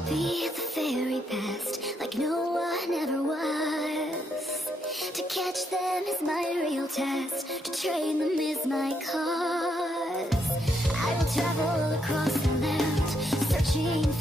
be the very best, like no one ever was. To catch them is my real test, to train them is my cause. I will travel across the land, searching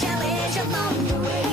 challenge along the way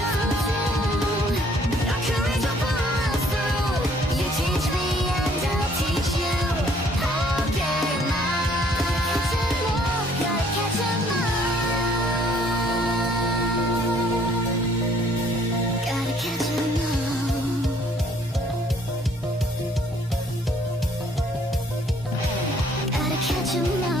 you know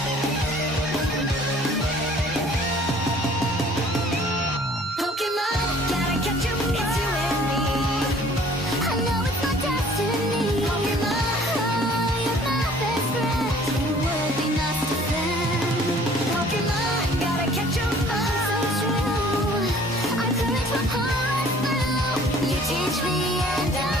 and I